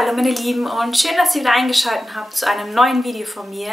Hallo meine Lieben und schön, dass ihr wieder eingeschaltet habt zu einem neuen Video von mir.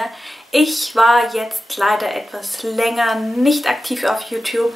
Ich war jetzt leider etwas länger nicht aktiv auf YouTube.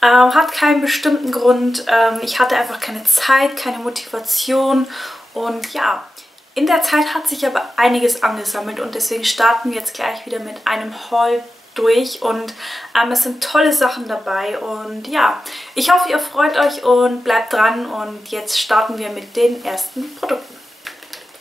Ähm, hat keinen bestimmten Grund. Ähm, ich hatte einfach keine Zeit, keine Motivation und ja, in der Zeit hat sich aber einiges angesammelt und deswegen starten wir jetzt gleich wieder mit einem Haul durch und ähm, es sind tolle Sachen dabei und ja, ich hoffe ihr freut euch und bleibt dran und jetzt starten wir mit den ersten Produkten.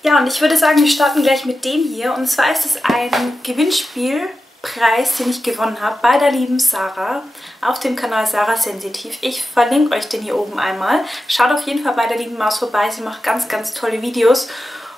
Ja und ich würde sagen, wir starten gleich mit dem hier und zwar ist es ein Gewinnspielpreis, den ich gewonnen habe bei der lieben Sarah auf dem Kanal Sarah Sensitiv. Ich verlinke euch den hier oben einmal. Schaut auf jeden Fall bei der lieben Maus vorbei, sie macht ganz, ganz tolle Videos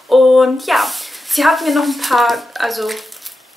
und ja, sie hat mir noch ein paar, also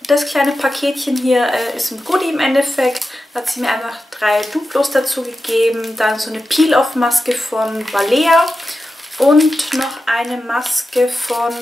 das kleine Paketchen hier äh, ist ein Goodie im Endeffekt. Da hat sie mir einfach drei Duplos dazu gegeben. Dann so eine Peel-Off-Maske von Balea. Und noch eine Maske von...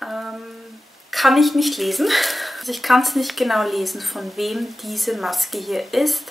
Ähm, kann ich nicht lesen. Also ich kann es nicht genau lesen, von wem diese Maske hier ist.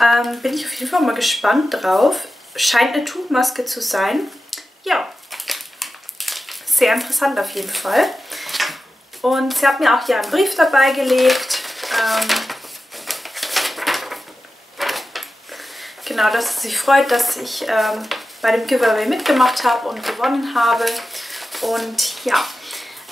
Ähm, bin ich auf jeden Fall mal gespannt drauf. Scheint eine Tuchmaske zu sein. Ja, sehr interessant auf jeden Fall. Und sie hat mir auch hier einen Brief dabei gelegt. Ähm, genau, dass sie sich freut, dass ich ähm, bei dem Giveaway mitgemacht habe und gewonnen habe. Und ja,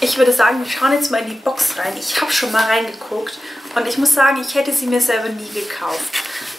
ich würde sagen, wir schauen jetzt mal in die Box rein. Ich habe schon mal reingeguckt und ich muss sagen, ich hätte sie mir selber nie gekauft.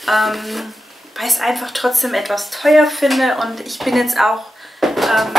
Ähm, weil ich es einfach trotzdem etwas teuer finde und ich bin jetzt auch ähm,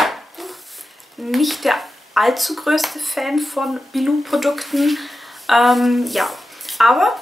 nicht der allzu größte Fan von Bilou-Produkten. Ähm, ja, aber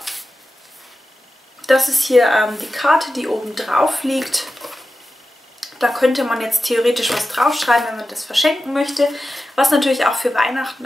das ist hier ähm, die Karte, die oben drauf liegt. Da könnte man jetzt theoretisch was draufschreiben, wenn man das verschenken möchte. Was natürlich auch für Weihnachten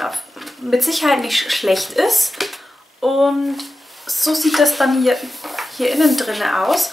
mit Sicherheit nicht schlecht ist. Und so sieht das dann hier, hier innen drin aus.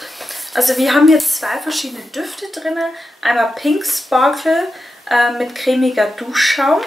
Also wir haben jetzt zwei verschiedene Düfte drin. Einmal Pink Sparkle äh, mit cremiger Duschschaum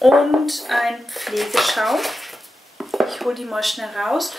und ein Pflegeschaum. Ich hole die mal schnell raus.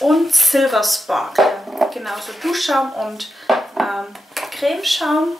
Und Silver Sparkle. Genauso Duschschaum und ähm, Cremeschaum.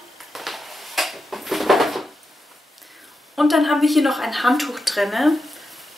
Und dann haben wir hier noch ein Handtuch drin.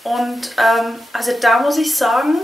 Und ähm, also da muss ich sagen,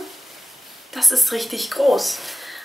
das ist richtig groß.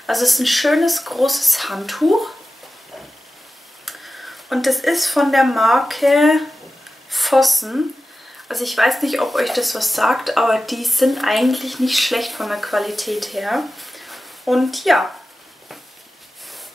Also es ist ein schönes großes Handtuch. Und das ist von der Marke Vossen. Also ich weiß nicht, ob euch das was sagt, aber die sind eigentlich nicht schlecht von der Qualität her. Und ja,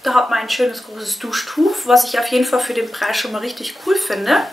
da hat man ein schönes großes Duschtuch, was ich auf jeden Fall für den Preis schon mal richtig cool finde.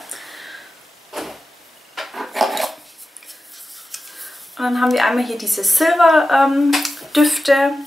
Und dann haben wir einmal hier diese Silber-Düfte. Ähm,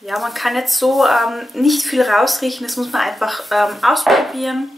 Ja, man kann jetzt so ähm, nicht viel rausriechen, das muss man einfach ähm, ausprobieren.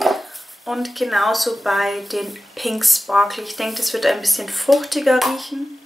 Und genauso bei den Pink Sparkle. Ich denke, das wird ein bisschen fruchtiger riechen.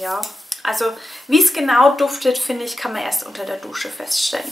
Ja, also wie es genau duftet, finde ich, kann man erst unter der Dusche feststellen.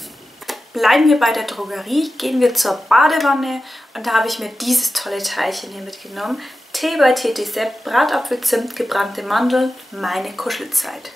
Bleiben wir bei der Drogerie, gehen wir zur Badewanne und da habe ich mir dieses tolle Teilchen hier mitgenommen. Tee bei TTZ, Bratapfelzimt, gebrannte Mandeln, meine Kuschelzeit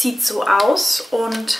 sieht so aus und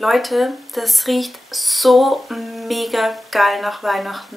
Leute, das riecht so mega geil nach Weihnachten.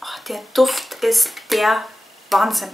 Oh, der Duft ist der Wahnsinn.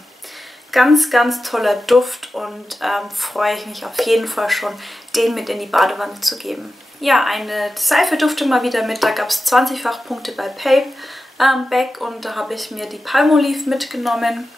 Ganz, ganz toller Duft und ähm, freue ich mich auf jeden Fall schon, den mit in die Badewanne zu geben. Ja, eine Seife dufte mal wieder mit. Da gab es 20-fach Punkte bei Pape ähm, Back und da habe ich mir die Palmolive mitgenommen.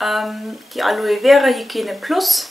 Ähm, die Aloe Vera Hygiene Plus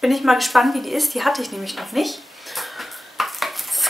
bin ich mal gespannt, wie die ist. Die hatte ich nämlich noch nicht.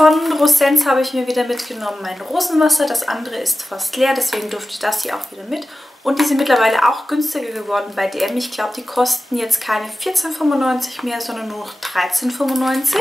Von Rosens habe ich mir wieder mitgenommen mein Rosenwasser. Das andere ist fast leer, deswegen durfte das hier auch wieder mit. Und die sind mittlerweile auch günstiger geworden bei DM. Ich glaube, die kosten jetzt keine 14,95 mehr, sondern nur noch 13,95.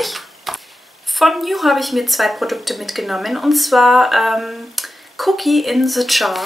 Von New habe ich mir zwei Produkte mitgenommen. Und zwar ähm, Cookie in the Jar.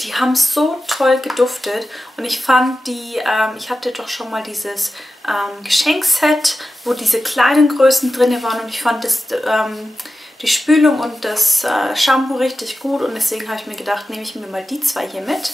Die haben so toll geduftet und ich fand die, ähm, ich hatte doch schon mal dieses ähm, Geschenkset, wo diese kleinen Größen drin waren und ich fand das, ähm, die Spülung und das äh, Shampoo richtig gut und deswegen habe ich mir gedacht, nehme ich mir mal die zwei hier mit.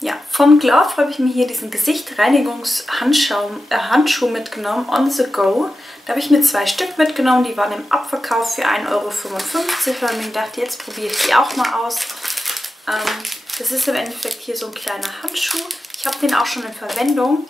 Ja, Vom Glove habe ich mir hier diesen Gesichtreinigungshandschuh äh, mitgenommen, On The Go. Da habe ich mir zwei Stück mitgenommen, die waren im Abverkauf für 1,55 Euro. Und ich dachte, jetzt probiere ich die auch mal aus. Ähm, das ist im Endeffekt hier so ein kleiner Handschuh. Ich habe den auch schon in Verwendung.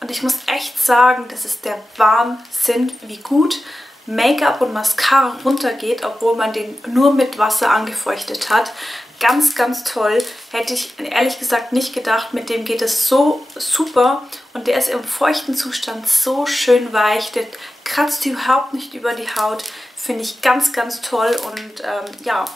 Und ich muss echt sagen, das ist der Wahnsinn, wie gut Make-up und Mascara runtergeht, obwohl man den nur mit Wasser angefeuchtet hat. Ganz, ganz toll. Hätte ich ehrlich gesagt nicht gedacht. Mit dem geht es so super. Und der ist im feuchten Zustand so schön weich. Der kratzt überhaupt nicht über die Haut. Finde ich ganz, ganz toll. Und ähm, ja,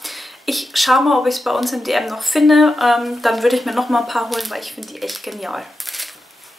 ich schaue mal, ob ich es bei uns im DM noch finde. Ähm, dann würde ich mir noch mal ein paar holen, weil ich finde die echt genial.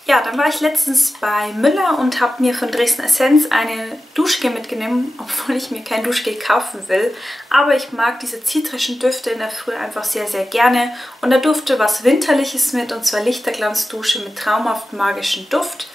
Ja, dann war ich letztens bei Müller und habe mir von Dresden Essenz eine Duschgel mitgenommen, obwohl ich mir kein Duschgel kaufen will. Aber ich mag diese zitrischen Düfte in der Früh einfach sehr, sehr gerne. Und da durfte was Winterliches mit, und zwar Lichterglanzdusche mit traumhaft magischem Duft.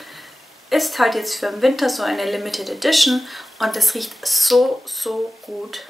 Ist halt jetzt für den Winter so eine Limited Edition und es riecht so, so gut.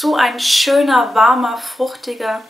So ein schöner, warmer, fruchtiger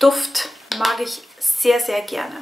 Duft mag ich sehr, sehr gerne.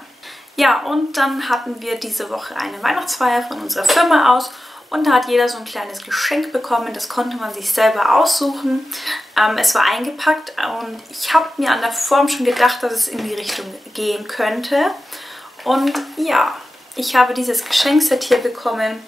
Ja, und dann hatten wir diese Woche eine Weihnachtsfeier von unserer Firma aus und da hat jeder so ein kleines Geschenk bekommen. Das konnte man sich selber aussuchen. Ähm, es war eingepackt und ich habe mir an der Form schon gedacht, dass es in die Richtung gehen könnte. Und ja, ich habe dieses Geschenkset hier bekommen,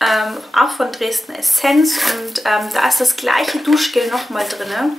ähm, auch von Dresden Essenz und ähm, da ist das gleiche Duschgel nochmal drin.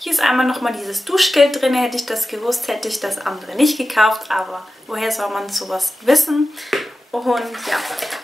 Hier ist einmal nochmal dieses Duschgel drin. Hätte ich das gewusst, hätte ich das andere nicht gekauft. Aber woher soll man sowas wissen? Und ja,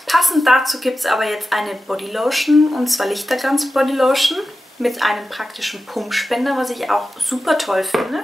passend dazu gibt es aber jetzt eine Bodylotion. Und zwar Lichterglanz Bodylotion mit einem praktischen Pumpspender, was ich auch super toll finde.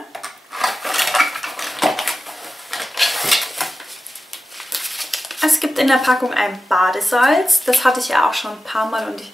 Es gibt in der Packung ein Badesalz. Das hatte ich ja auch schon ein paar Mal und ich,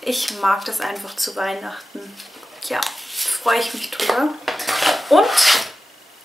ich mag das einfach zu Weihnachten. Ja, freue ich mich drüber. Und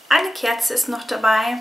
eine Kerze ist noch dabei.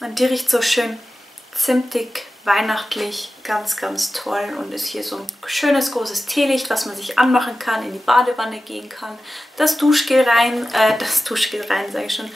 Und die riecht so schön zimtig, weihnachtlich, ganz, ganz toll. Und ist hier so ein schönes, großes Teelicht, was man sich anmachen kann, in die Badewanne gehen kann. Das Duschgel rein, äh, das Duschgel rein, sage ich schon.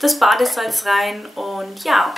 Das Badesalz rein und ja,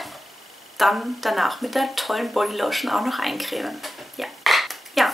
dann danach mit der tollen Bodylotion auch noch eincremen. Ja, ja.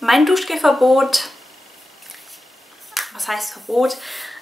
mein Duschgelverbot was heißt Verbot.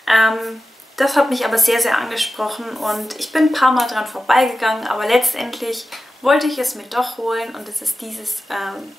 Ähm, das hat mich aber sehr, sehr angesprochen und ich bin ein paar Mal dran vorbeigegangen, aber letztendlich wollte ich es mir doch holen und es ist dieses ähm,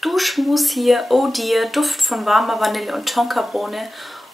Duschmus hier, Oh Dear, Duft von warmer Vanille und Tonkabohne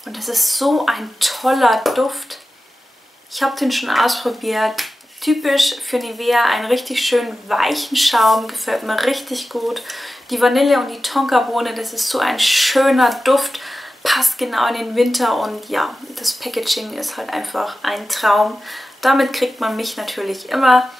und es ist so ein toller Duft. Ich habe den schon ausprobiert. Typisch für Nivea, einen richtig schönen weichen Schaum, gefällt mir richtig gut. Die Vanille und die Tonkabohne, das ist so ein schöner Duft passt genau in den Winter und ja, das Packaging ist halt einfach ein Traum. Damit kriegt man mich natürlich immer,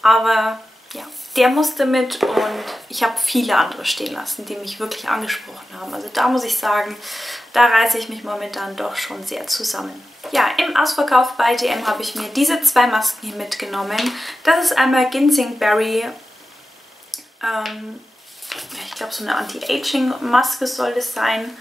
aber ja, der musste mit und ich habe viele andere stehen lassen, die mich wirklich angesprochen haben. Also da muss ich sagen, da reiße ich mich momentan doch schon sehr zusammen. Ja, im Ausverkauf bei DM habe ich mir diese zwei Masken hier mitgenommen. Das ist einmal Ginseng Berry, ähm, ich glaube so eine Anti-Aging-Maske soll das sein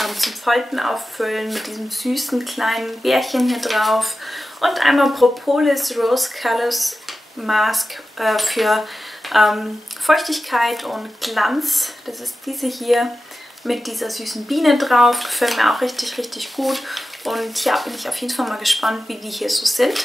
ähm, zum Falten auffüllen mit diesem süßen kleinen Bärchen hier drauf. Und einmal Propolis Rose Colors Mask äh, für ähm, Feuchtigkeit und Glanz. Das ist diese hier mit dieser süßen Biene drauf. Gefällt mir auch richtig, richtig gut. Und ja, bin ich auf jeden Fall mal gespannt, wie die hier so sind.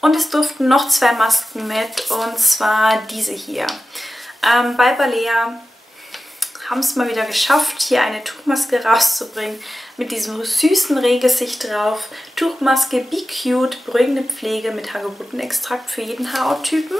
Und es durften noch zwei Masken mit, und zwar diese hier. Ähm, bei Balea haben es mal wieder geschafft, hier eine Tuchmaske rauszubringen mit diesem süßen Rehgesicht drauf. Tuchmaske Be Cute, beruhigende Pflege mit Hagebuttenextrakt für jeden Haartypen.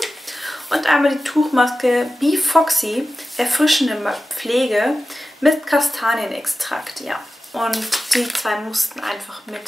Und einmal die Tuchmaske Be Foxy, erfrischende Pflege mit Kastanienextrakt. Ja, und die zwei mussten einfach mit,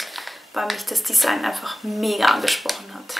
weil mich das Design einfach mega angesprochen hat.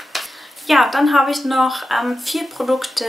Ja, dann habe ich noch ähm, vier Produkte,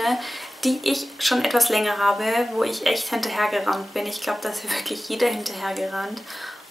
die ich schon etwas länger habe, wo ich echt hinterhergerannt bin. Ich glaube, da ist wirklich jeder hinterhergerannt.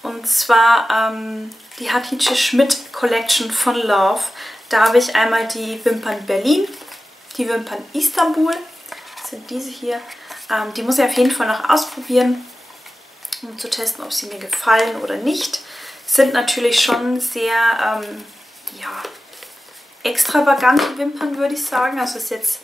Und zwar ähm, die Hatice Schmidt Collection von Love. Da habe ich einmal die Wimpern Berlin, die Wimpern Istanbul. Das sind diese hier. Ähm, die muss ich auf jeden Fall noch ausprobieren. um zu testen, ob sie mir gefallen oder nicht. Sind natürlich schon sehr, ähm, ja, extravagante Wimpern, würde ich sagen. Also ist jetzt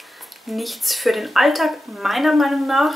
nichts für den Alltag, meiner Meinung nach.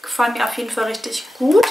Gefallen mir auf jeden Fall richtig gut.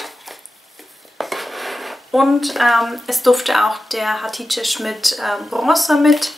Und ähm, es durfte auch der Hatice Schmidt ähm, Bronzer mit.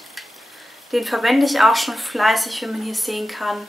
Den verwende ich auch schon fleißig, wie man hier sehen kann.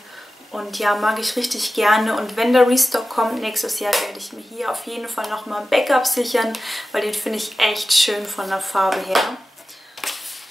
Und ja, mag ich richtig gerne. Und wenn der Restock kommt nächstes Jahr, werde ich mir hier auf jeden Fall nochmal ein Backup sichern, weil den finde ich echt schön von der Farbe her.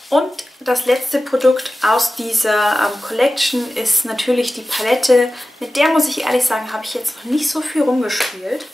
Und das letzte Produkt aus dieser ähm, Collection ist natürlich die Palette. Mit der, muss ich ehrlich sagen, habe ich jetzt noch nicht so viel rumgespielt.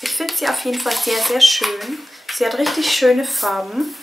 Ich finde sie auf jeden Fall sehr, sehr schön. Sie hat richtig schöne Farben.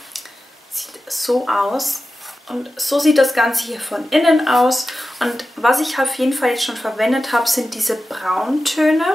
Sieht so aus. Und so sieht das Ganze hier von innen aus. Und was ich auf jeden Fall jetzt schon verwendet habe, sind diese Brauntöne.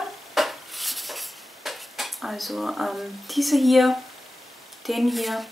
Also ähm, diese hier, den hier.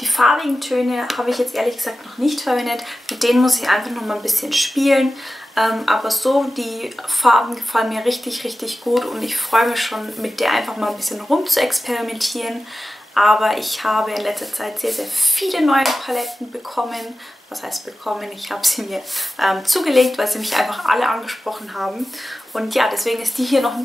Die farbigen Töne habe ich jetzt ehrlich gesagt noch nicht verwendet. Mit denen muss ich einfach noch mal ein bisschen spielen. Ähm, aber so, die Farben gefallen mir richtig, richtig gut und ich freue mich schon, mit der einfach mal ein bisschen rum zu experimentieren. Aber ich habe in letzter Zeit sehr, sehr viele neue Paletten bekommen. Was heißt bekommen? Ich habe sie mir ähm, zugelegt, weil sie mich einfach alle angesprochen haben. Und ja, deswegen ist die hier noch ein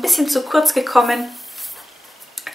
bisschen zu kurz gekommen.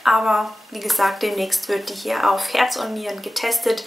Aber wie gesagt, demnächst wird die hier auf Herz und Nieren getestet.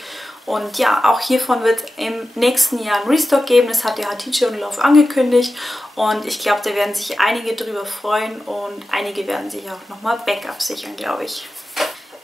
Und ja, auch hiervon wird im nächsten Jahr ein Restock geben. Das hat der Hatice und Love angekündigt. Und ich glaube, da werden sich einige drüber freuen und einige werden sich auch nochmal Backup sichern, glaube ich.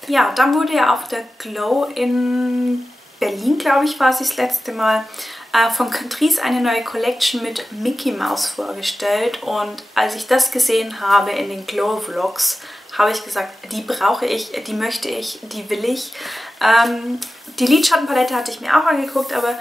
Ja, dann wurde ja auf der Glow in Berlin, glaube ich, war sie das letzte Mal, äh, von Catrice eine neue Collection mit Mickey Mouse vorgestellt. Und als ich das gesehen habe in den Glow Vlogs, habe ich gesagt, die brauche ich, die möchte ich, die will ich. Ähm, die Lidschattenpalette hatte ich mir auch angeguckt, aber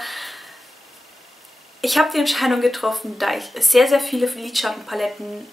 ich habe die Entscheidung getroffen, da ich sehr, sehr viele Lidschattenpaletten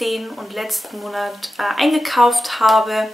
den und letzten Monat äh, eingekauft habe,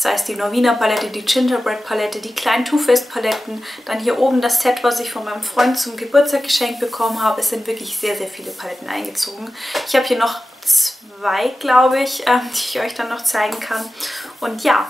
das heißt die Norwina Palette, die Gingerbread Palette, die kleinen Too Faced Paletten. Dann hier oben das Set, was ich von meinem Freund zum Geburtstag geschenkt bekommen habe. Es sind wirklich sehr, sehr viele Paletten eingezogen. Ich habe hier noch zwei, glaube ich, äh, die ich euch dann noch zeigen kann. Und ja,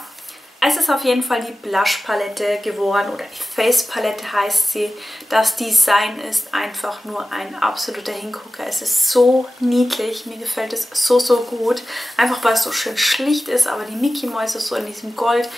es ist auf jeden Fall die Blush Palette geworden oder die Face Palette heißt sie. Das Design ist einfach nur ein absoluter Hingucker. Es ist so niedlich, mir gefällt es so, so gut. Einfach weil es so schön schlicht ist, aber die Mickey Mäuse so in diesem Gold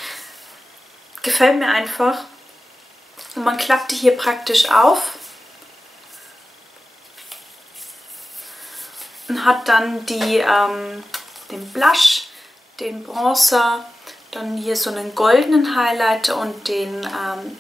gefällt mir einfach. Und man klappt die hier praktisch auf. Und hat dann die, ähm, den Blush, den Bronzer dann hier so einen goldenen Highlighter und den ähm,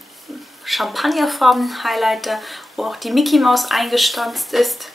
Champagnerfarben Highlighter, wo auch die Mickey Maus eingestanzt ist.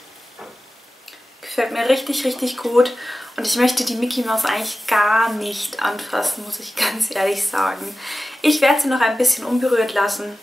Gefällt mir richtig, richtig gut. Und ich möchte die Mickey Maus eigentlich gar nicht anfassen, muss ich ganz ehrlich sagen. Ich werde sie noch ein bisschen unberührt lassen.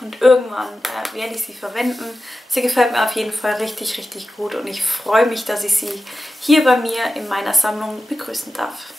Und irgendwann äh, werde ich sie verwenden. Sie gefällt mir auf jeden Fall richtig, richtig gut. Und ich freue mich, dass ich sie hier bei mir in meiner Sammlung begrüßen darf.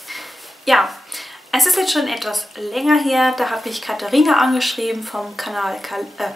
Ja, es ist jetzt schon etwas länger her, da habe ich Katharina angeschrieben vom Kanal Kal äh,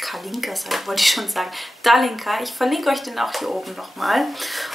Kalinka, wollte ich schon sagen, Dalinka. Ich verlinke euch den auch hier oben nochmal.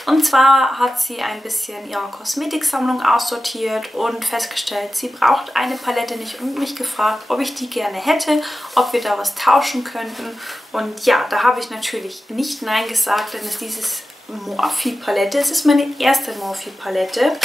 Und zwar hat sie ein bisschen ihre Kosmetiksammlung aussortiert und festgestellt, sie braucht eine Palette nicht und mich gefragt, ob ich die gerne hätte, ob wir da was tauschen könnten. Und ja, da habe ich natürlich nicht Nein gesagt, denn es ist dieses Morphe-Palette. Es ist meine erste Morphe-Palette.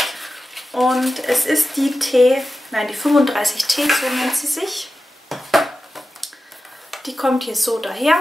Und es ist die T, nein, die 35T, so nennt sie sich. Die kommt hier so daher.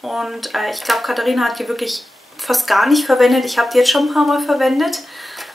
Und äh, ich glaube, Katharina hat die wirklich fast gar nicht verwendet. Ich habe die jetzt schon ein paar Mal verwendet.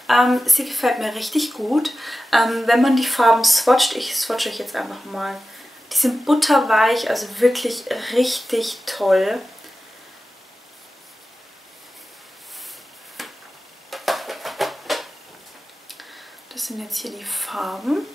Ähm, sie gefällt mir richtig gut. Ähm, wenn man die Farben swatcht, ich swatche euch jetzt einfach mal. Die sind butterweich, also wirklich richtig toll. Das sind jetzt hier die Farben.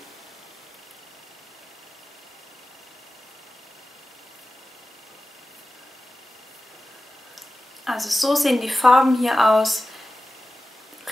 Also so sehen die Farben hier aus.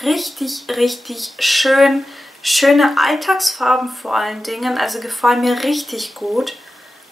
Richtig, richtig schön. Schöne Alltagsfarben vor allen Dingen. Also gefallen mir richtig gut.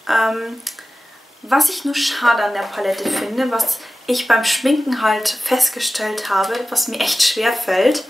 Ähm, was ich nur schade an der Palette finde, was ich beim Schminken halt festgestellt habe, was mir echt schwer fällt,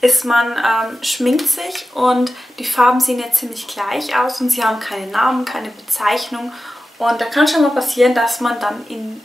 ist man ähm, schminkt sich und die Farben sehen ja ziemlich gleich aus und sie haben keine Namen, keine Bezeichnung. Und da kann schon mal passieren, dass man dann in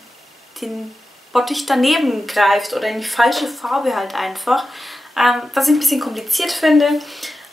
den Bottich daneben greift oder in die falsche Farbe halt einfach. Ähm, was ich ein bisschen kompliziert finde,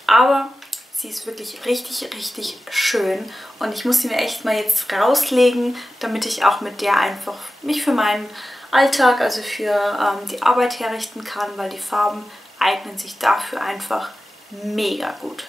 aber sie ist wirklich richtig, richtig schön. Und ich muss sie mir echt mal jetzt rauslegen, damit ich auch mit der einfach mich für meinen Alltag, also für ähm, die Arbeit herrichten kann, weil die Farben eignen sich dafür einfach mega gut.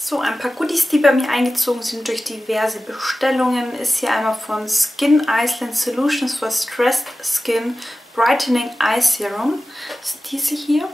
So, ein paar Goodies, die bei mir eingezogen sind durch diverse Bestellungen, ist hier einmal von Skin Iceland Solutions for Stressed Skin Brightening Eye Serum. Das ist diese hier.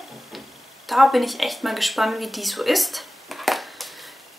Da bin ich echt mal gespannt, wie die so ist.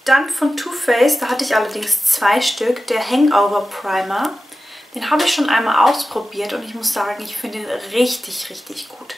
Dann von Too Faced, da hatte ich allerdings zwei Stück, der Hangover Primer. Den habe ich schon einmal ausprobiert und ich muss sagen, ich finde ihn richtig, richtig gut.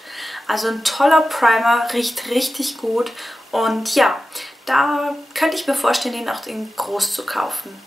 Also ein toller Primer, riecht richtig gut und ja, da könnte ich mir vorstellen, den auch in groß zu kaufen.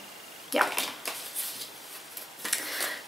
Ja.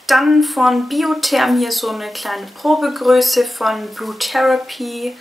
Dann von Biotherm hier so eine kleine Probegröße von Blue Therapy.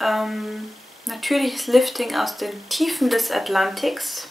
Ähm, natürliches Lifting aus den Tiefen des Atlantiks.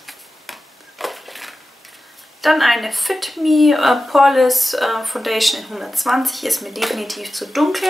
Dann eine Fit Me äh, Poreless äh, Foundation in 120, ist mir definitiv zu dunkel.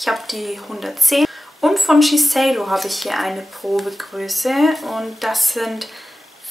Ich habe die 110. Und von Shiseido habe ich hier eine Probegröße und das sind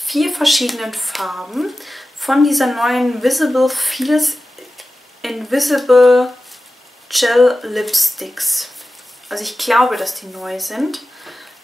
vier verschiedene Farben von dieser neuen Visible Feels Invisible Gel Lipsticks. Also ich glaube, dass die neu sind.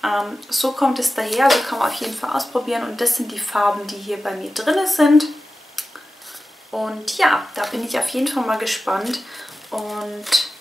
Ähm, so kommt es daher, so kann man auf jeden Fall ausprobieren und das sind die Farben, die hier bei mir drin sind. Und ja, da bin ich auf jeden Fall mal gespannt und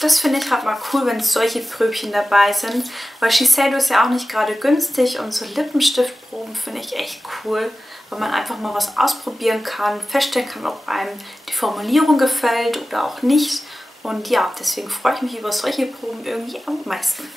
das finde ich halt mal cool, wenn solche Pröbchen dabei sind, weil Shiseido ist ja auch nicht gerade günstig und so Lippenstiftproben finde ich echt cool, weil man einfach mal was ausprobieren kann, feststellen kann, ob einem die Formulierung gefällt oder auch nicht. Und ja, deswegen freue ich mich über solche Proben irgendwie am meisten.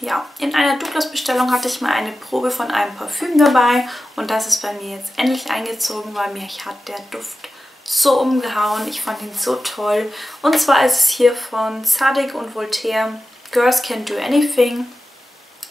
Ja, in einer Douglas-Bestellung hatte ich mal eine Probe von einem Parfüm dabei und das ist bei mir jetzt endlich eingezogen, weil mich hat der Duft so umgehauen. Ich fand ihn so toll. Und zwar ist es hier von Sadik und Voltaire Girls Can Do Anything.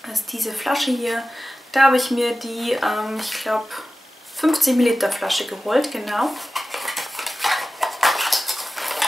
Das ist diese Flasche hier. Da habe ich mir die, ähm, ich glaube, 50 Milliliter Flasche geholt, genau.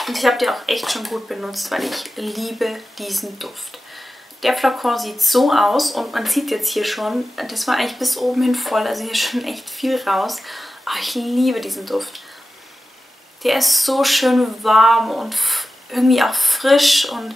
Und ich habe die auch echt schon gut benutzt, weil ich liebe diesen Duft. Der Flakon sieht so aus und man sieht jetzt hier schon, das war eigentlich bis oben hin voll, also hier schon echt viel raus. Aber ich liebe diesen Duft. Der ist so schön warm und irgendwie auch frisch und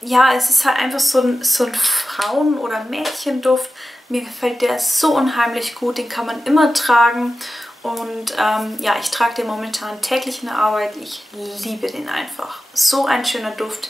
ja, es ist halt einfach so ein, so ein Frauen- oder Mädchenduft. Mir gefällt der so unheimlich gut, den kann man immer tragen und ähm, ja, ich trage den momentan täglich in der Arbeit. Ich liebe den einfach. So ein schöner Duft.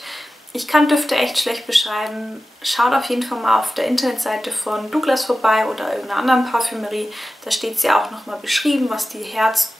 Ich kann Düfte echt schlecht beschreiben. Schaut auf jeden Fall mal auf der Internetseite von Douglas vorbei oder irgendeiner anderen Parfümerie. Da steht sie auch nochmal beschrieben, was die Herz,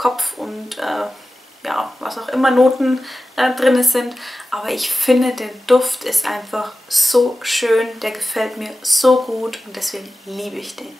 Kopf und äh, ja, was auch immer Noten äh, drin sind. Aber ich finde, der Duft ist einfach so schön. Der gefällt mir so gut und deswegen liebe ich den.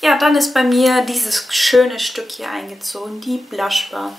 Ja, dann ist bei mir dieses schöne Stück hier eingezogen, die Blush Bar.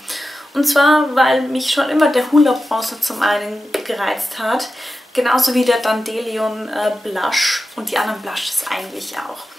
Und zwar, weil mich schon immer der Hula Bronzer zum einen gereizt hat. Genauso wie der Dandelion äh, Blush und die anderen Blushes eigentlich auch.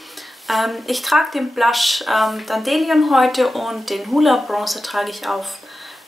Ähm, ich trage den Blush ähm, Dandelion heute und den Hula Bronzer trage ich auf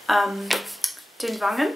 ähm, den Wangen.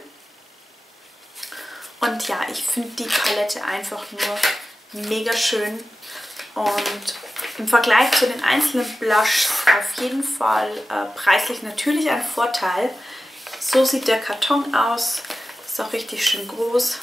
Und ja, ich finde die Palette einfach nur mega schön. Und im Vergleich zu den einzelnen Blush auf jeden Fall äh, preislich natürlich ein Vorteil. So sieht der Karton aus. Ist auch richtig schön groß.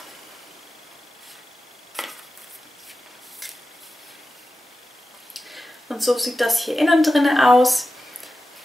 Und so sieht das hier innen drin aus.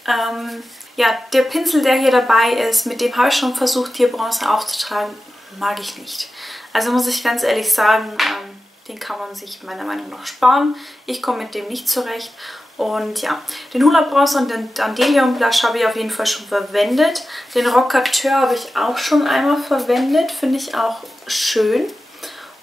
Ähm, ja, der Pinsel, der hier dabei ist, mit dem habe ich schon versucht, hier Bronze aufzutragen, mag ich nicht. Also muss ich ganz ehrlich sagen, ähm, den kann man sich meiner Meinung nach sparen. Ich komme mit dem nicht zurecht. Und ja, den Hula Bronzer und den Dandelion Blush habe ich auf jeden Fall schon verwendet. Den Rockateur habe ich auch schon einmal verwendet. Finde ich auch schön.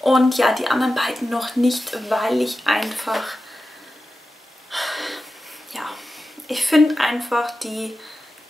Und ja, die anderen beiden noch nicht, weil ich einfach... Ja, ich finde einfach die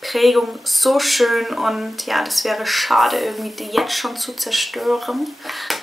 Prägung so schön und ja, das wäre schade irgendwie die jetzt schon zu zerstören.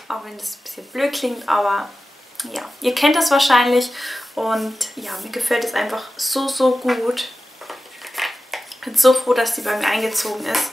Auch wenn das ein bisschen blöd klingt, aber ja, ihr kennt das wahrscheinlich und ja, mir gefällt es einfach so, so gut. Bin so froh, dass die bei mir eingezogen ist.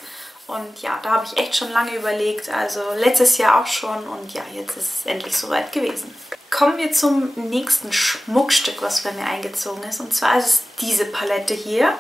Und ja, da habe ich echt schon lange überlegt, also letztes Jahr auch schon und ja, jetzt ist es endlich soweit gewesen. Kommen wir zum nächsten Schmuckstück, was bei mir eingezogen ist. Und zwar ist es diese Palette hier.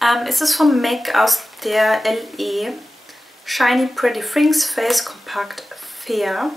Ähm, es ist vom MAC aus der LE Shiny Pretty Things Face Compact Fair.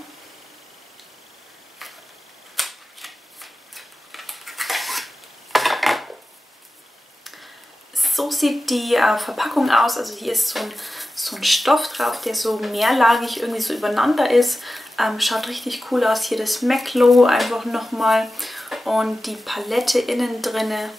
So sieht die äh, Verpackung aus. Also hier ist so ein, so ein Stoff drauf, der so mehrlagig irgendwie so übereinander ist. Ähm, schaut richtig cool aus. Hier das MAC-Logo einfach nochmal. Und die Palette innen drinne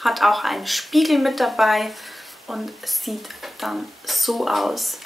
hat auch einen Spiegel mit dabei und sieht dann so aus.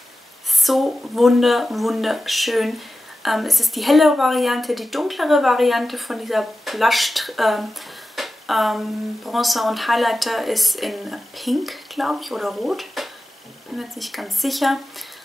So wunder, wunderschön. Ähm, es ist die hellere Variante, die dunklere Variante von dieser Blush ähm, ähm, Bronzer und Highlighter ist in Pink, glaube ich, oder Rot. Bin jetzt nicht ganz sicher.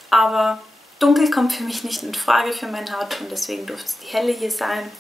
Aber Dunkel kommt für mich nicht in Frage für meine Haut und deswegen durfte es die helle hier sein.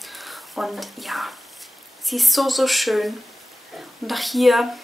Und ja, sie ist so, so schön. Und auch hier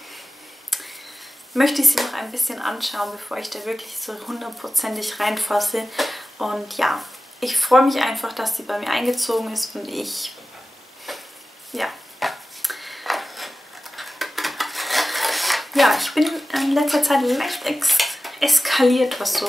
möchte ich sie noch ein bisschen anschauen, bevor ich da wirklich so hundertprozentig reinfasse. Und ja, ich freue mich einfach, dass sie bei mir eingezogen ist und ich, ja. Ja, ich bin in letzter Zeit leicht eskaliert, was so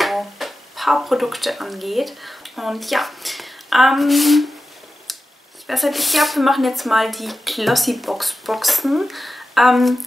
Haarprodukte angeht. Und ja, ähm, ich weiß halt, ich glaube, wir machen jetzt mal die Glossy Box Boxen. Ähm,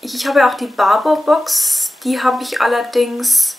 ich habe ja auch die Barber Box. Die habe ich allerdings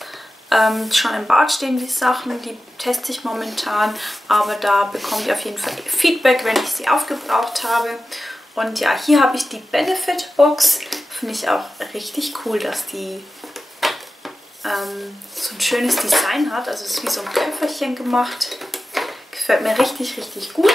ähm, schon im Bad stehen, die Sachen. Die teste ich momentan. Aber da bekommt ihr auf jeden Fall Feedback, wenn ich sie aufgebraucht habe. Und ja, hier habe ich die Benefit Box. Finde ich auch richtig cool, dass die ähm, so ein schönes Design hat. Also es ist wie so ein Köfferchen gemacht. Gefällt mir richtig, richtig gut.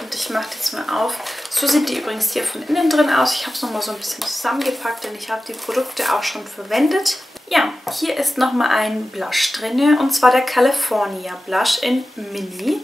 Und ich mache jetzt mal auf. So sieht die übrigens hier von innen drin aus. Ich habe es nochmal so ein bisschen zusammengepackt, denn ich habe die Produkte auch schon verwendet. Ja, hier ist nochmal ein Blush drin und zwar der California Blush in Mini.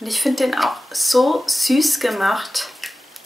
Und ich finde den auch so süß gemacht.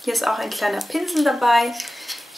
Hier ist auch ein kleiner Pinsel dabei.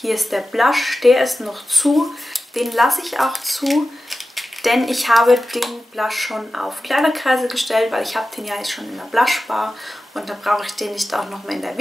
Hier ist der Blush, der ist noch zu. Den lasse ich auch zu, denn ich habe den Blush schon auf Kleiderkreise gestellt, weil ich habe den ja jetzt schon in der Blushbar und da brauche ich den nicht auch nochmal in der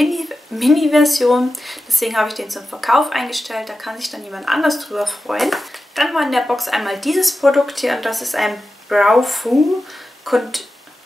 Mini-Version. Deswegen habe ich den zum Verkauf eingestellt, da kann sich dann jemand anders drüber freuen. Dann war in der Box einmal dieses Produkt hier und das ist ein Brow Fu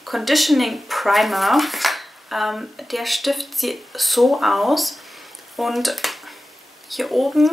Conditioning Primer. Ähm, der Stift sieht so aus und hier oben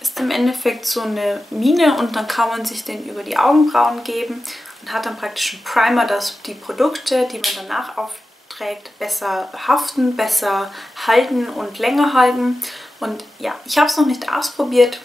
ist im Endeffekt so eine Mine und dann kann man sich den über die Augenbrauen geben und hat dann praktisch einen Primer, dass die Produkte, die man danach aufträgt, besser haften, besser halten und länger halten. Und ja, ich habe es noch nicht ausprobiert,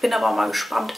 bin aber mal gespannt,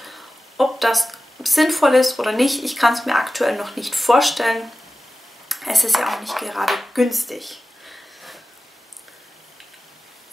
ob das sinnvoll ist oder nicht. Ich kann es mir aktuell noch nicht vorstellen. Es ist ja auch nicht gerade günstig.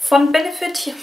Von Benefit,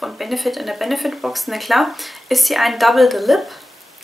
von Benefit in der Benefit Box, na klar, ist hier ein Double the Lip.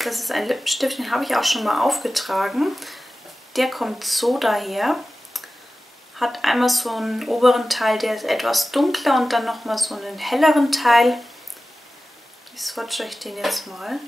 Das ist ein Lippenstift, den habe ich auch schon mal aufgetragen. Der kommt so daher. Hat einmal so einen oberen Teil, der ist etwas dunkler und dann nochmal so einen helleren Teil. Ich swatche euch den jetzt mal.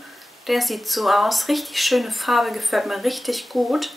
Der sieht so aus. Richtig schöne Farbe, gefällt mir richtig gut.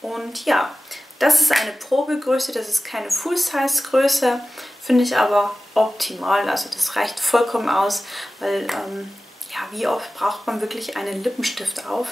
Und ja, das ist eine Probegröße, das ist keine Full-Size-Größe, finde ich aber optimal. Also das reicht vollkommen aus, weil ähm, ja, wie oft braucht man wirklich einen Lippenstift auf?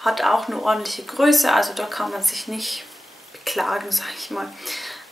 Hat auch eine ordentliche Größe, also da kann man sich nicht beklagen, sage ich mal.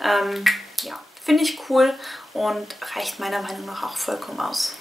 Ähm, ja, finde ich cool und reicht meiner Meinung nach auch vollkommen aus.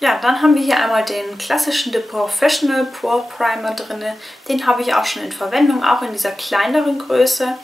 Ja, dann haben wir hier einmal den klassischen The Professional Pore Primer drin. Den habe ich auch schon in Verwendung, auch in dieser kleineren Größe.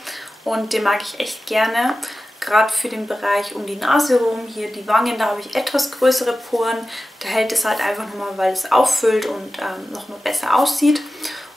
Und den mag ich echt gerne, gerade für den Bereich um die Nase rum. Hier die Wangen, da habe ich etwas größere Poren. Da hält es halt einfach nochmal, weil es auffüllt und ähm, nochmal besser aussieht.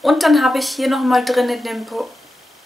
Und dann habe ich hier nochmal drin den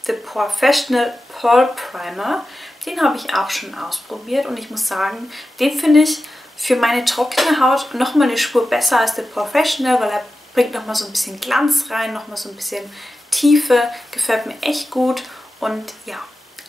The Professional Pore Primer. Den habe ich auch schon ausprobiert und ich muss sagen, den finde ich für meine trockene Haut nochmal eine Spur besser als der Professional, weil er bringt nochmal so ein bisschen Glanz rein, nochmal so ein bisschen Tiefe. Gefällt mir echt gut und ja,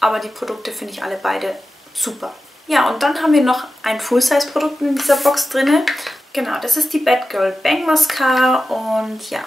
aber die Produkte finde ich alle beide super. Ja, und dann haben wir noch ein Full-Size-Produkt in dieser Box drin. Genau, das ist die Bad Girl Bang Mascara und ja,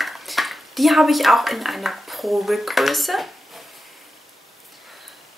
die habe ich auch in einer Probegröße.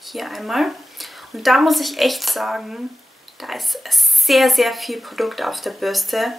Hier einmal. Und da muss ich echt sagen, da ist sehr, sehr viel Produkt auf der Bürste.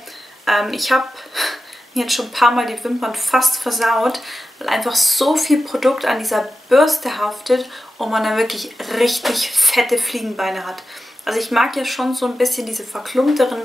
Ähm, ich habe jetzt schon ein paar Mal die Wimpern fast versaut, weil einfach so viel Produkt an dieser Bürste haftet und man dann wirklich richtig fette Fliegenbeine hat. Also ich mag ja schon so ein bisschen diese verklumpteren,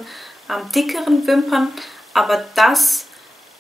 ähm, dickeren Wimpern, aber das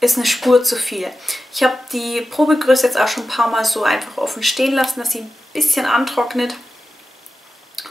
ist eine Spur zu viel. Ich habe die Probegröße jetzt auch schon ein paar Mal so einfach offen stehen lassen, dass sie ein bisschen antrocknet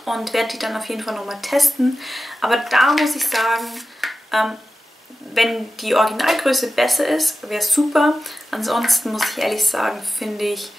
und werde die dann auf jeden Fall nochmal testen. Aber da muss ich sagen, ähm, wenn die Originalgröße besser ist, wäre super. Ansonsten muss ich ehrlich sagen, finde ich,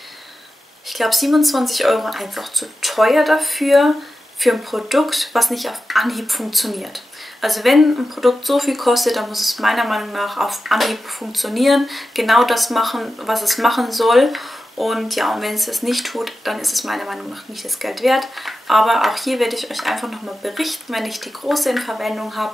ich glaube 27 Euro einfach zu teuer dafür, für ein Produkt, was nicht auf Anhieb funktioniert. Also wenn ein Produkt so viel kostet, dann muss es meiner Meinung nach auf Anhieb funktionieren, genau das machen, was es machen soll. Und ja, und wenn es das nicht tut, dann ist es meiner Meinung nach nicht das Geld wert. Aber auch hier werde ich euch einfach nochmal berichten, wenn ich die große in Verwendung habe.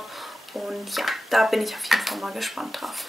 Und ja, da bin ich auf jeden Fall mal gespannt drauf.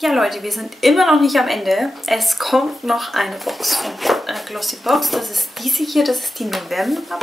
Ja Leute, wir sind immer noch nicht am Ende. Es kommt noch eine Box von äh, Glossy Box. Das ist diese hier, das ist die November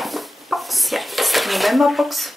Box. Ja, das ist die November Box.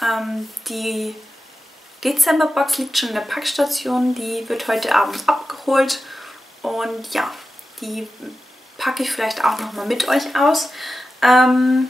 Ähm, die Dezember Box liegt schon in der Packstation. Die wird heute Abend abgeholt. Und ja, die packe ich vielleicht auch nochmal mit euch aus. Ähm,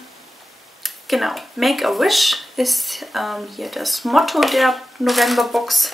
genau, Make a Wish ist ähm, hier das Motto der November-Box.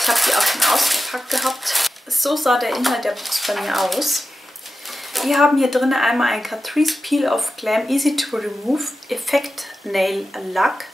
Ich habe die auch schon ausgepackt gehabt. So sah der Inhalt der Box bei mir aus. Wir haben hier drin einmal ein Catrice Peel of Glam Easy to Remove Effect Nail Lack.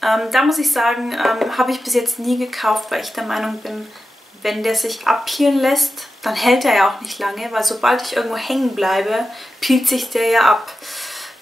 Ähm, da muss ich sagen, ähm, habe ich bis jetzt nie gekauft, weil ich der Meinung bin, wenn der sich abpeelen lässt, dann hält er ja auch nicht lange, weil sobald ich irgendwo hängen bleibe, peelt sich der ja ab.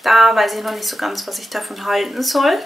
Da weiß ich noch nicht so ganz, was ich davon halten soll.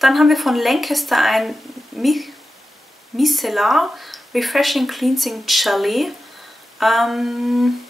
Dann haben wir von Lancaster ein Micellar Refreshing Cleansing Jelly. Ähm,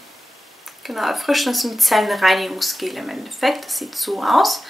genau, erfrischendes Micellenreinigungsgel im Endeffekt. Das sieht so aus.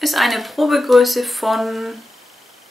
Ist eine Probegröße von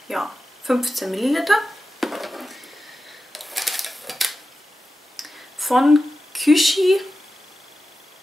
ja, 15 Milliliter. Von Kyshi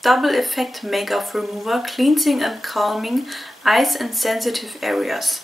Double Effect Makeup Remover Cleansing and Calming Eyes and Sensitive Areas.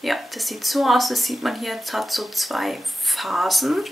Ja, das sieht so aus, das sieht man hier, es hat so zwei Phasen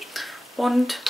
und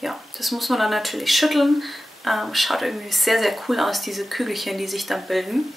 ja, das muss man dann natürlich schütteln. Ähm, schaut irgendwie sehr, sehr cool aus, diese Kügelchen, die sich dann bilden.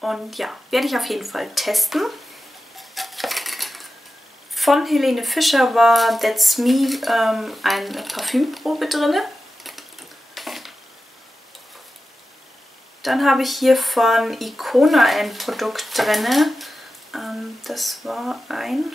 Und ja, werde ich auf jeden Fall testen. Von Helene Fischer war That's Me ähm, eine Parfümprobe drin. Dann habe ich hier von Icona ein Produkt drin. Ähm, das war ein,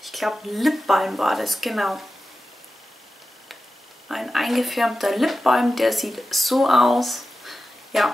ich glaube Lipbalm war das, genau. Ein eingefärbter Lipbalm, der sieht so aus. Ja,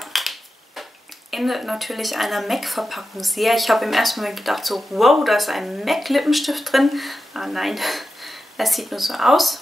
ähnelt natürlich einer MAC-Verpackung sehr. Ich habe im ersten Moment gedacht so, wow, da ist ein MAC-Lippenstift drin. Ah nein, es sieht nur so aus.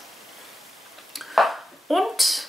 Und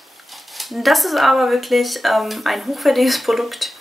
das ist aber wirklich ähm, ein hochwertiges Produkt.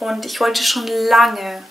Und ich wollte schon lange,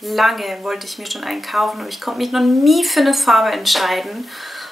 lange wollte ich mir schon einen kaufen. Aber ich konnte mich noch nie für eine Farbe entscheiden.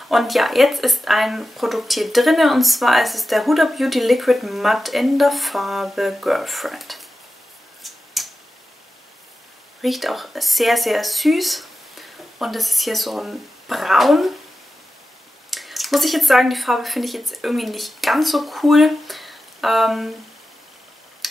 Und ja, jetzt ist ein Produkt hier drin. Und zwar ist es der Huda Beauty Liquid Matte in der Farbe Girlfriend. Riecht auch sehr, sehr süß. Und das ist hier so ein Braun. Muss ich jetzt sagen, die Farbe finde ich jetzt irgendwie nicht ganz so cool. Ähm,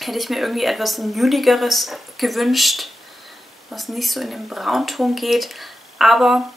hätte ich mir irgendwie etwas Nudigeres gewünscht, was nicht so in den Braunton geht. Aber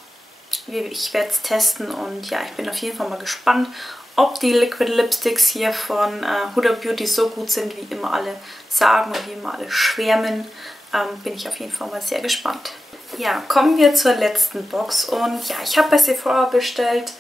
ich werde es testen und ja, ich bin auf jeden Fall mal gespannt, ob die Liquid Lipsticks hier von äh, Huda Beauty so gut sind, wie immer alle sagen und wie immer alle schwärmen ähm, bin ich auf jeden Fall mal sehr gespannt. Ja, kommen wir zur letzten Box und ja, ich habe bei Sephora bestellt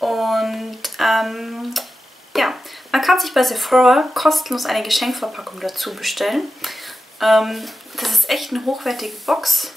und ähm, ja, man kann sich bei Sephora kostenlos eine Geschenkverpackung dazu bestellen. Ähm, das ist echt eine hochwertige Box.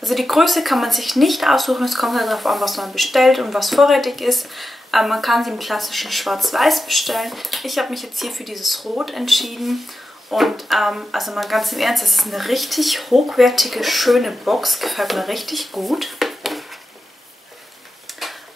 Also die Größe kann man sich nicht aussuchen, es kommt halt darauf an, was man bestellt und was vorrätig ist. Ähm, man kann sie im klassischen Schwarz-Weiß bestellen. Ich habe mich jetzt hier für dieses Rot entschieden. Und ähm, also mal ganz im Ernst, es ist eine richtig hochwertige, schöne Box. Gefällt mir richtig gut.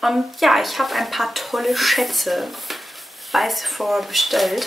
Und ja, ich habe ein paar tolle Schätze bei Sephora bestellt.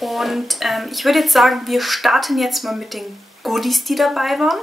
Und ähm, ich würde jetzt sagen, wir starten jetzt mal mit den Goodies, die dabei waren.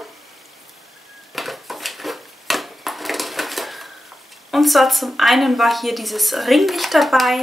Und zwar zum einen war hier dieses Ringlicht dabei.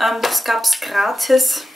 Ähm, das gab es gratis.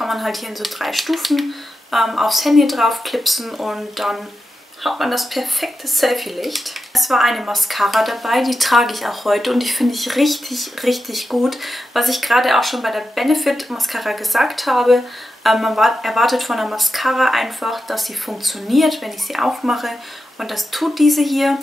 Kann man halt hier in so drei Stufen ähm, aufs Handy drauf klipsen und dann hat man das perfekte Selfie-Licht. Es war eine Mascara dabei, die trage ich auch heute und die finde ich richtig, richtig gut. Was ich gerade auch schon bei der Benefit Mascara gesagt habe, äh, man erwartet von der Mascara einfach, dass sie funktioniert, wenn ich sie aufmache. Und das tut diese hier.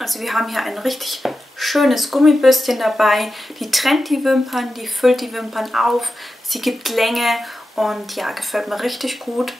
Also wir haben hier ein richtig schönes Gummibürstchen dabei. Die trennt die Wimpern, die füllt die Wimpern auf. Sie gibt Länge und ja, gefällt mir richtig gut.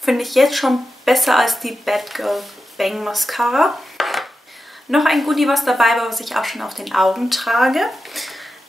Finde ich jetzt schon besser als die Bad Girl Bang Mascara. Noch ein Goodie, was dabei war, was ich auch schon auf den Augen trage,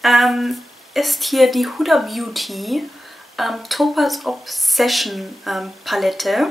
ähm, ist hier die Huda Beauty ähm, Topaz Obsession ähm, Palette.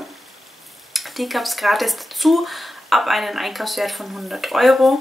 Die gab es gratis dazu ab einem Einkaufswert von 100 Euro.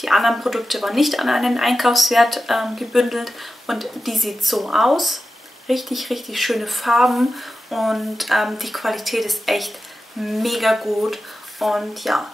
Die anderen Produkte waren nicht an einen Einkaufswert ähm, gebündelt und die sieht so aus. Richtig, richtig schöne Farben und ähm, die Qualität ist echt mega gut. Und ja,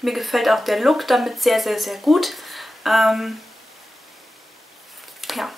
mir gefällt auch der Look damit sehr, sehr, sehr gut. Ähm, ja,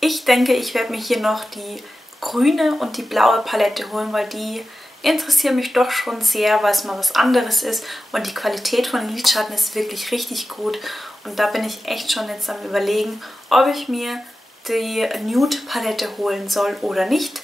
ich denke, ich werde mir hier noch die grüne und die blaue Palette holen, weil die interessieren mich doch schon sehr, weil es mal was anderes ist und die Qualität von den Lidschatten ist wirklich richtig gut und da bin ich echt schon jetzt am überlegen, ob ich mir die Nude Palette holen soll oder nicht.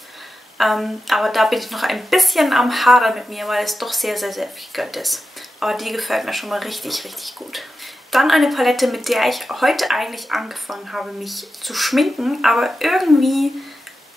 Ähm, aber da bin ich noch ein bisschen am Hader mit mir, weil es doch sehr, sehr, sehr viel Geld ist. Aber die gefällt mir schon mal richtig, richtig gut. Dann eine Palette, mit der ich heute eigentlich angefangen habe, mich zu schminken, aber irgendwie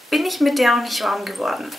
bin ich mit der noch nicht warm geworden.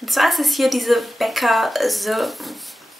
Und zwar ist es hier diese Becca The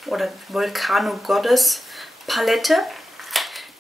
oder Volcano Goddess Palette.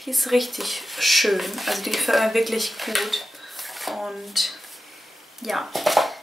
Die ist richtig schön. Also die gefällt mir wirklich gut. Und ja,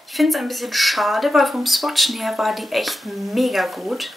ich finde es ein bisschen schade, weil vom Swatchen her war die echt mega gut.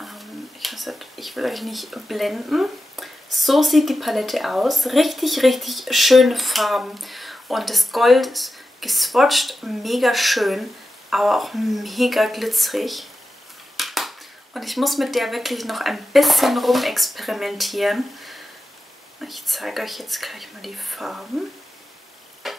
Ähm, ich will euch nicht blenden. So sieht die Palette aus. Richtig, richtig schöne Farben. Und das Gold ist geswatcht, mega schön, aber auch mega glitzerig. Und ich muss mit der wirklich noch ein bisschen rumexperimentieren. Ich zeige euch jetzt gleich mal die Farben.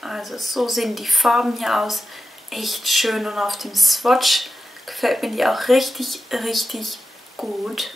Also so sehen die Farben hier aus. Echt schön und auf dem Swatch gefällt mir die auch richtig, richtig gut.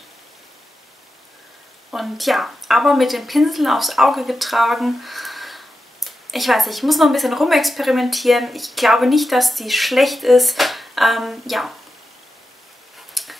Und ja, aber mit dem Pinsel aufs Auge getragen ich weiß ich muss noch ein bisschen rumexperimentieren. Ich glaube nicht, dass die schlecht ist. Ähm, ja.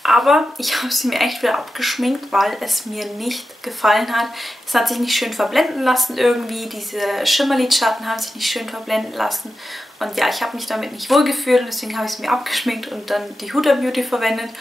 Aber ich habe sie mir echt wieder abgeschminkt, weil es mir nicht gefallen hat. Es hat sich nicht schön verblenden lassen irgendwie. Diese Schimmerlidschatten haben sich nicht schön verblenden lassen. Und ja, ich habe mich damit nicht wohl gefühlt und deswegen habe ich es mir abgeschminkt und dann die Huda Beauty verwendet.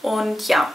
Und ja,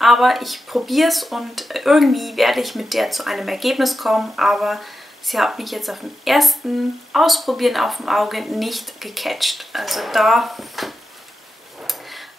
aber ich probiere es und irgendwie werde ich mit der zu einem Ergebnis kommen. Aber Sie hat mich jetzt auf dem ersten Ausprobieren auf dem Auge nicht gecatcht. Also da,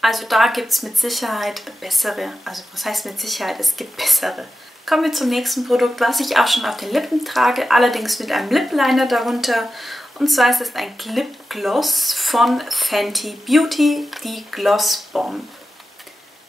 also da gibt es mit Sicherheit bessere. Also was heißt mit Sicherheit? Es gibt bessere. Kommen wir zum nächsten Produkt, was ich auch schon auf den Lippen trage, allerdings mit einem Lip Liner darunter. Und zwar ist es ein Lip Gloss von Fenty Beauty, die Gloss Bomb.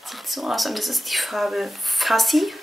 Sieht so aus und das ist die Farbe Fussy.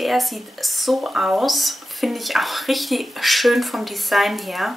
Der sieht so aus. Finde ich auch richtig schön vom Design her.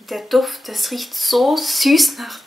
Der Duft, das riecht so süß nach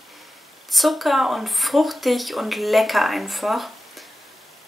Zucker und fruchtig und lecker einfach.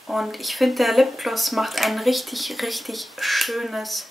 Und ich finde, der Lipgloss macht ein richtig, richtig schönes,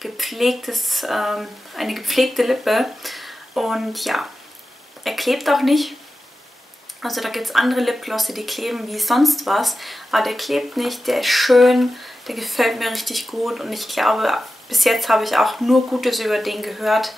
gepflegtes, ähm, eine gepflegte Lippe. Und ja, er klebt auch nicht. Also da gibt es andere Lipglosse, die kleben wie sonst was. Aber der klebt nicht, der ist schön, der gefällt mir richtig gut. Und ich glaube, bis jetzt habe ich auch nur Gutes über den gehört.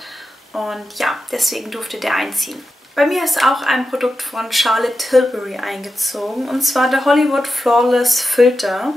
Und ja, deswegen durfte der einziehen. Bei mir ist auch ein Produkt von Charlotte Tilbury eingezogen. Und zwar der Hollywood Flawless Filter.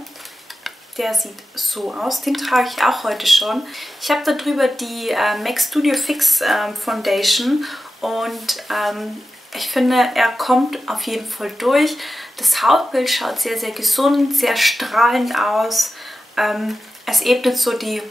Der sieht so aus. Den trage ich auch heute schon. Ich habe darüber die äh, MAC Studio Fix äh, Foundation. Und ähm, ich finde, er kommt auf jeden Fall durch. Das Hautbild schaut sehr, sehr gesund, sehr strahlend aus. Ähm, es ebnet so die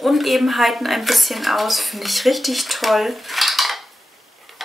Unebenheiten ein bisschen aus. Finde ich richtig toll.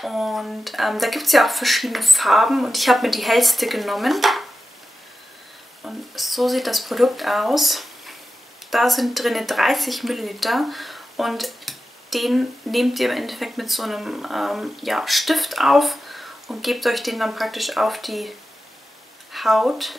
Und ähm, da gibt es ja auch verschiedene Farben und ich habe mir die hellste genommen. Und so sieht das Produkt aus. Da sind drin 30 Milliliter und den nehmt ihr im Endeffekt mit so einem ähm, ja, Stift auf und gebt euch den dann praktisch auf die Haut.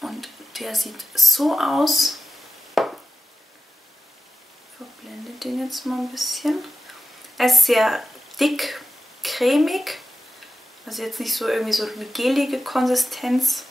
Und der sieht so aus. Ich verblende den jetzt mal ein bisschen. Er ist sehr dick, cremig. Also jetzt nicht so irgendwie so eine gelige Konsistenz.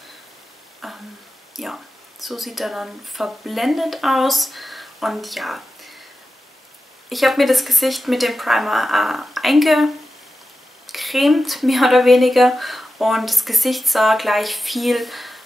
Ähm, ja, so sieht er dann verblendet aus. Und ja, ich habe mir das Gesicht mit dem Primer äh, eingecremt, mehr oder weniger. Und das Gesicht sah gleich viel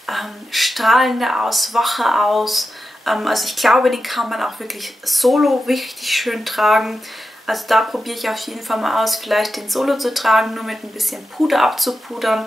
ähm, strahlender aus, wacher aus. Ähm, also ich glaube, den kann man auch wirklich solo richtig schön tragen. Also da probiere ich auf jeden Fall mal aus, vielleicht den Solo zu tragen, nur mit ein bisschen Puder abzupudern.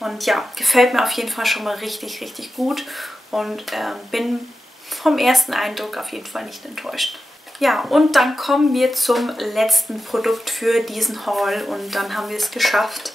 Und ja, gefällt mir auf jeden Fall schon mal richtig, richtig gut. Und äh, bin vom ersten Eindruck auf jeden Fall nicht enttäuscht. Ja, und dann kommen wir zum letzten Produkt für diesen Haul und dann haben wir es geschafft.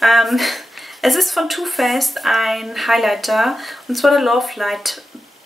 Ähm, es ist von Too Faced ein Highlighter und zwar der Love Light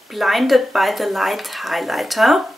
Blinded by the Light Highlighter.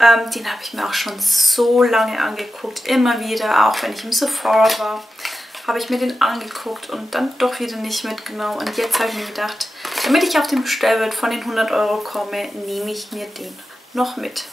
Ähm, den habe ich mir auch schon so lange angeguckt, immer wieder, auch wenn ich im Sephora war habe ich mir den angeguckt und dann doch wieder nicht mitgenommen. Und jetzt habe ich mir gedacht, damit ich auf den Bestellwert von den 100 Euro komme, nehme ich mir den noch mit.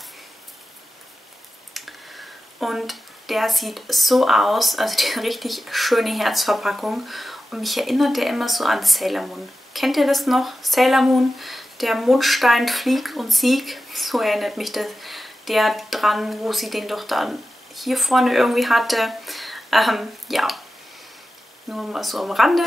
Und der sieht so aus, also die richtig schöne Herzverpackung. Und mich erinnert der immer so an Sailor Moon. Kennt ihr das noch? Sailor Moon, der Mondstein fliegt und siegt. So erinnert mich das, der dran, wo sie den doch dann hier vorne irgendwie hatte. Ähm, ja, nur mal so am Rande.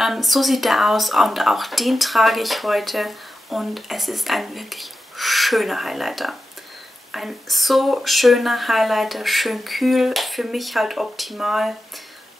Ähm, so sieht der aus und auch den trage ich heute und es ist ein wirklich schöner Highlighter. Ein so schöner Highlighter, schön kühl, für mich halt optimal.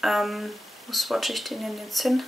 Ähm, wo swatche ich den denn jetzt hin?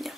Ja.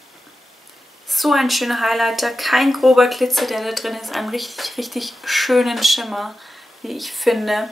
So ein schöner Highlighter, kein grober Glitzer, der da drin ist, einen richtig, richtig schönen Schimmer, wie ich finde.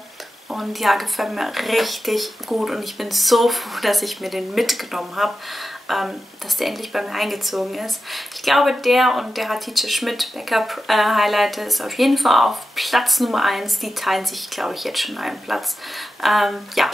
Und ja, gefällt mir richtig gut und ich bin so froh, dass ich mir den mitgenommen habe, ähm, dass der endlich bei mir eingezogen ist. Ich glaube, der und der Hatice Schmidt Backup äh, Highlighter ist auf jeden Fall auf Platz Nummer 1. Die teilen sich, glaube ich, jetzt schon einen Platz. Ähm, ja.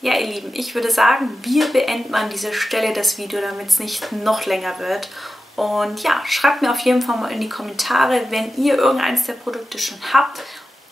Ja, ihr Lieben, ich würde sagen, wir beenden an dieser Stelle das Video, damit es nicht noch länger wird. Und ja, schreibt mir auf jeden Fall mal in die Kommentare, wenn ihr irgendeines der Produkte schon habt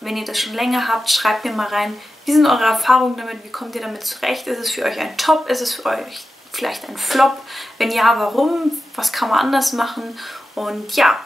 wenn ihr das schon länger habt, schreibt mir mal rein, wie sind eure Erfahrungen damit, wie kommt ihr damit zurecht? Ist es für euch ein Top? Ist es für euch vielleicht ein Flop? Wenn ja, warum? Was kann man anders machen? Und ja,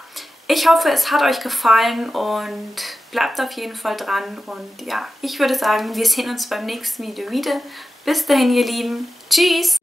ich hoffe, es hat euch gefallen und bleibt auf jeden Fall dran. Und ja, ich würde sagen, wir sehen uns beim nächsten Video wieder. Bis dahin, ihr Lieben. Tschüss!